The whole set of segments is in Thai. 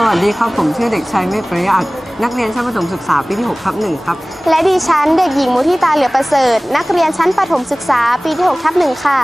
สวัสดีครับ ผมชื่อเด็กชายเมฆประหยัดนักเรียนชั้นประถมศึกษาปีที่ 6 ทับหนึ่งครับ และดิฉันเด็กหญิงมุทิตาเหลือประเสริฐ นักเรียนชั้นประถมศึกษาปีที่ 6 ทับหนึ่งค่ะ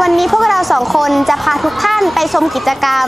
วันนี้พวกเราสองคนจะพาทุกท่านไปชมกิจกรรม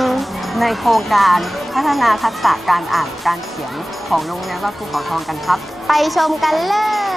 ในโครงการพัฒนาทักษะการอ่านการเขียนของโรงเรียนวัดภูเขาทองกันครับ ไปชมกันเล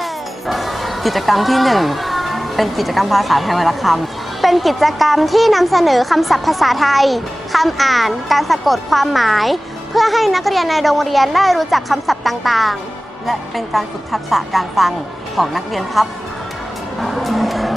ย กิจกรรมที่ 1 เป็นกิจกรรมภาษาไทยวรรณคำเป็นกิจกรรมที่นำเสนอคำศัพท์ภาษาไทยคำอ่าน การสะกดความหมาย เพื่อให้นักเรียนในโรงเรียนได้รู้จักคำศัพท์ต่างและเป็นการฝึกทักษะการฟังของนักเรียนครับ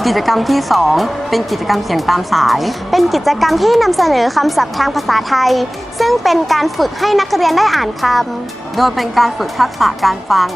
กิจกรรมที่ 2 เป็นกิจกรรมเสียงตามสายๆเป็นกิจกรรมที่นำเสนอคำศัพท์ทางภาษาไทย ซึ่งเป็นการฝึกให้นักเรียนได้อ่านคำโดยเป็นการฝึกทักษะการฟัง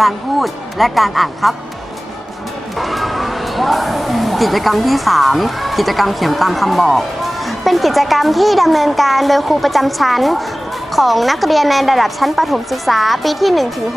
การพูดและการอ่านครับ กิจกรรมที่ 3 กิจกรรมเขียนตามคำบอก เป็นกิจกรรมที่ดำเนินการโดยครูประจำชั้นของนักเรียนในระดับชั้นประถมศึกษาปีที่1ถึง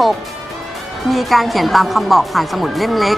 6มีการเขียนตามคำบอกผ่านสมุดเล่มเล็ก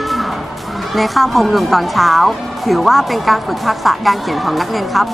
ในข้าวพรมรวมตอนเช้า ถือว่าเป็นการฝึกทักษะการเขียนของนักเรียนครับ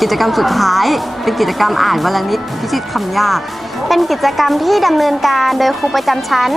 กิจกรรมสุดท้าย เป็นกิจกรรมอ่านวลนิดพิชิตคำยาก เป็นกิจกรรมที่ดำเนินการโดยครูประจำชั้น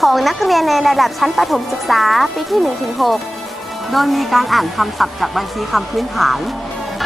ของนักเรียนในระดับชั้นประถมศึกษาปีที่1ถึง6โดยมีการอ่านคำศัพท์จากบัญชีคำพื้นฐาน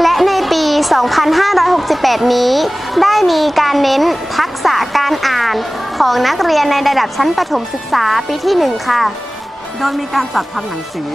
และในปี 2568 นี้ ได้มีการเน้นทักษะการอ่านของนักเรียนในระดับชั้นประถมศึกษาปีที่ 1 ค่ะ โดยมีการจัดทำหนังสือ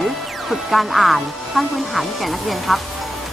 ฝึกการอ่านขั้นพื้นฐานให้แก่นักเรียนครับ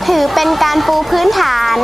ถือเป็นการปูพื้นฐาน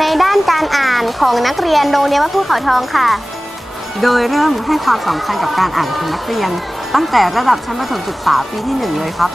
ในด้านการอ่านของนักเรียนโรงเรียนวัดภูเขาทองค่ะ โดยเริ่มให้ความสำคัญกับการอ่านของนักเรียน ตั้งแต่ระดับชั้นประถมศึกษาปีที่หนึ่งเลยครับ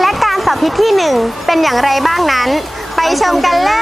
และการสอบทิศที่ 1 เป็นอย่างไรบ้างนั้น ไปชมกันเล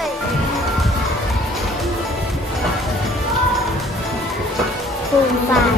ย ปูนบาน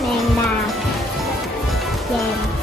แมงดาแยม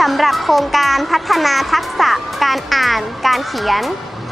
สำหรับโครงการพัฒนาทักษะการอ่านการเขียน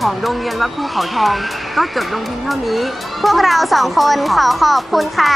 ของโรงเรียนวัดภูเขาทอง ก็จบลงเพียงเท่านี้ พวกเราสองคนขอขอบคุณค่ะ